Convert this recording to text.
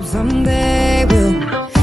hope someday we'll